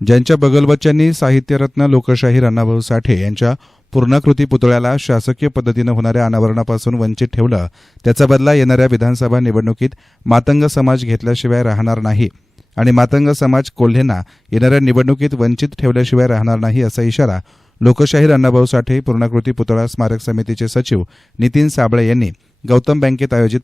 ज्यांच्या बगलबच्च्यांनी साहित्यरत्न लोकशाहीर अण्णाभाऊ साठे यांच्या पूर्णाकृती पुतळ्याला शासकीय पद्धतीनं होणाऱ्या अनावरणापासून वंचित ठेवलं त्याचा बदला येणाऱ्या विधानसभा निवडणुकीत मातंग समाज घेतल्याशिवाय राहणार नाही आणि मातंग समाज कोल्हेंना येणाऱ्या निवडणुकीत वंचित ठेवल्याशिवाय राहणार नाही असा इशारा लोकशाहीर अण्णाभाऊ साठे पूर्णाकृती पुतळा स्मारक समितीचे सचिव नितीन साबळे यांनी गौतम बँकेत आयोजित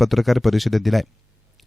पत्रकार परिषदेत दिलाय.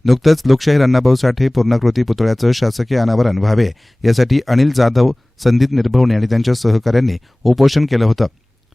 नुकतंच लोकशाहीर अण्णाभाऊ साठे पूर्णाकृती पुतळ्याचं शासकीय अनावरण व्हावे यासाठी अनिल जाधव संदीप निर्भवणे आणि त्यांच्या सहकाऱ्यांनी उपोषण केलं होतं.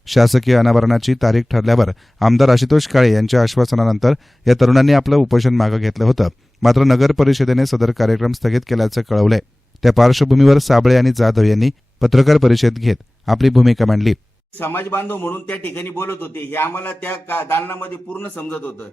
शासकीय अनावरणाची तारीख ठरल्यावर आमदार आशुतोष काळे यांच्या आश्वासनानंतर या तरुणांनी आपलं उपोषण मागं घेतलं होतं. मात्र नगर परिषदेने सदर कार्यक्रम स्थगित केल्याचं कळवलंय. त्या पार्श्वभूमीवर साबळे आणि जाधव यांनी पत्रकार परिषद घेत आपली भूमिका मांडली. समाज बांधव म्हणून त्या ठिकाणी बोलत होते. हे आम्हाला त्या दालनामध्ये पूर्ण समजत होतं.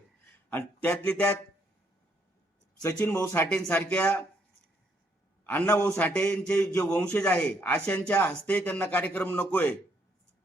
आणि त्यातली त्यात सचिन भाऊ साठेंसारख्या अण्णाभाऊ साठेंचे जे वंशज आहे अशांच्या हस्ते त्यांना कार्यक्रम नकोय.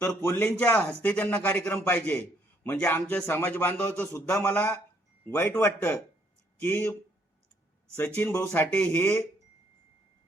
तर कोल्हेंच्या हस्ते त्यांना कार्यक्रम पाहिजे. म्हणजे आमच्या समाज बांधवाचं सुद्धा मला वाईट वाटतं की सचिन भाऊ साठे हे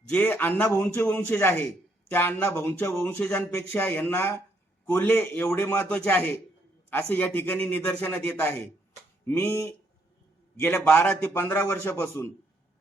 जे अण्णाभाऊंचे वंशज आहे त्या अण्णाभाऊंच्या वंशजांपेक्षा यांना कोल्हे एवढे महत्त्वाचे आहे असे या ठिकाणी निदर्शनात येत आहे. मी गेल्या बारा ते पंधरा वर्षापासून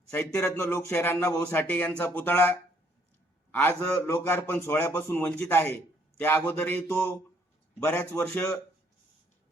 साहित्यरत्न लोकशाहीर अण्णाभाऊ साठे यांचा पुतळा आज लोकार्पण सोहळ्यापासून वंचित आहे. त्या अगोदरही तो बऱ्याच वर्ष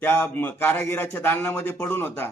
त्या कारागिराच्या दालनामध्ये पडून होता.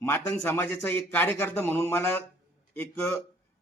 मातंग समाजाचा एक कार्यकर्ता म्हणून मला एक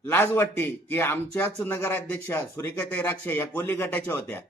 लाज वाटते की आमच्याच नगराध्यक्षा सुरेखाताई राक्षा या कोल्हे गटाच्या होत्या.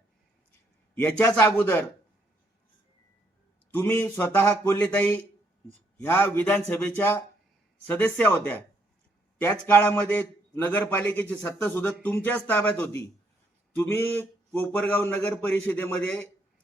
याच्याच अगोदर तुम्ही स्वतः कोल्हेताई ह्या विधानसभेच्या सदस्य होत्या. त्याच काळामध्ये नगरपालिकेची सत्ता सुद्धा तुमच्याच ताब्यात होती. तुम्ही कोपरगाव नगर परिषदेमध्ये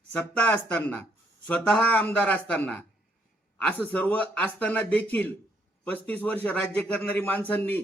सत्ता असताना स्वतः आमदार असताना असं सर्व असताना देखील पस्तीस वर्ष राज्य करणारी माणसांनी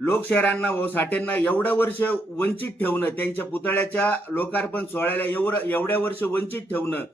लोकशहरांना व साठ्यांना एवढ्या वर्ष वंचित ठेवणं त्यांच्या पुतळ्याच्या लोकार्पण सोहळ्याला एवढं एवढ्या वर्ष वंचित ठेवणं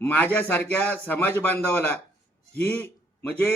माझ्यासारख्या समाज बांधवाला ही म्हणजे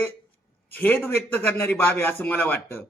खेद व्यक्त करणारी बाब आहे असं मला वाटतं.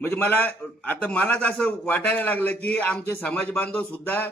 म्हणजे मला आता मलाच असं वाटायला लागलं की आमचे समाज बांधव सुद्धा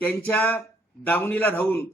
त्यांच्या दावणीला राहून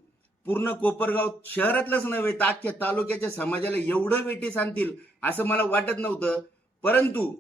पूर्ण कोपरगाव शहरातलंच नव्हे तर अख्ख्या तालुक्याच्या समाजाला एवढं वेटी सांगतील असं मला वाटत नव्हतं. परंतु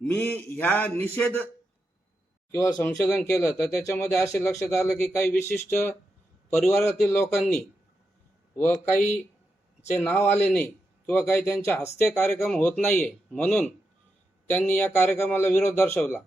मी ह्या निषेध किंवा संशोधन केलं तर त्याच्यामध्ये असे लक्षात आलं की काही विशिष्ट परिवारातील लोकांनी व काही चे नाव आले नाही किंवा काही त्यांच्या हस्ते कार्यक्रम होत नाहीये म्हणून त्यांनी या कार्यक्रमाला विरोध दर्शवला.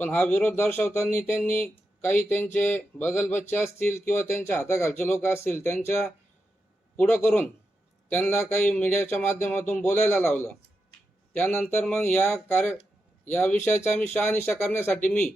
पण हा विरोध दर्शवताना त्यांनी काही त्यांचे बगलबच्चे असतील किंवा त्यांच्या हाताखालचे लोक असतील त्यांच्या पुढं करून त्यांना काही मीडियाच्या माध्यमातून बोलायला लावलं. त्यानंतर मग या कार्य या विषयाचा मी शहानिशा करण्यासाठी मी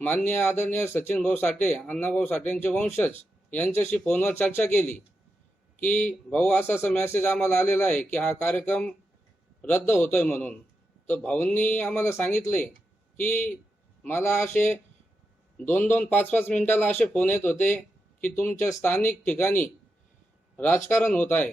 माननीय आदरणीय सचिन भाऊ साठे अण्णाभाऊ साठेंचे वंशज यांच्याशी फोनवर चर्चा केली. की भाऊ असा असा मेसेज आम्हाला आलेला आहे की हा कार्यक्रम रद्द होतोय म्हणून. तर भाऊंनी आम्हाला सांगितले की मला असे दोन दोन पाच पाच मिनिटाला असे फोन येत होते की तुमच्या स्थानिक ठिकाणी राजकारण होत आहे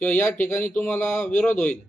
किंवा या ठिकाणी तुम्हाला विरोध होईल.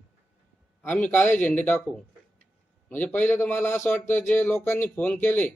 आम्ही काळे झेंडे टाकू म्हणजे पहिले तर मला असं वाटतं जे लोकांनी फोन केले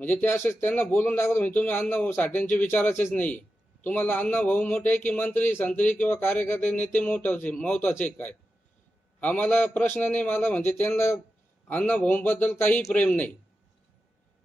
म्हणजे ते असेच त्यांना बोलून दाखवतो म्हणजे तुम्ही अण्णाभाऊ साठ्यांचे विचाराचेच नाही. तुम्हाला अण्णाभाऊ मोठे की मंत्री संत्री किंवा कार्यकर्ते नेते मोठे महत्त्वाचे काय? आम्हाला प्रश्न नाही मला म्हणजे त्यांना अण्णाभाऊंबद्दल काही प्रेम नाही.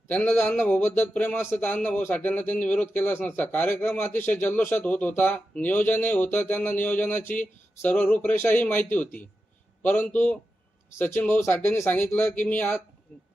त्यांना जर अण्णाभाऊबद्दल प्रेम असतं तर अण्णाभाऊ साठ्यांना त्यांनी विरोध केलाच नसता. कार्यक्रम अतिशय जल्लोषात होत होता नियोजनही होतं त्यांना नियोजनाची सर्व रूपरेषाही माहिती होती. परंतु सचिन भाऊ साठेंनी सांगितलं की मी आज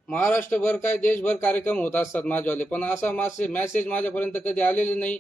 महाराष्ट्रभर काय देशभर कार्यक्रम होत असतात माझ्यावाले पण असा मासे मॅसेज माझ्यापर्यंत कधी आलेले नाही.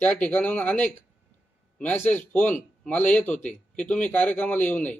त्या ठिकाणाहून अनेक मॅसेज फोन मला येत होते की तुम्ही कार्यक्रमाला येऊ नये.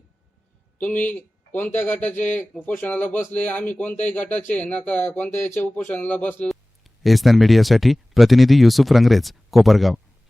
तुम्ही कोणत्या गटाचे उपोषणाला बसले आम्ही कोणत्याही गटाचे ना का कोणत्या याचे उपोषणाला बसले एस्तान मीडियासाठी प्रतिनिधी युसुफ रंगरेज कोपरगाव.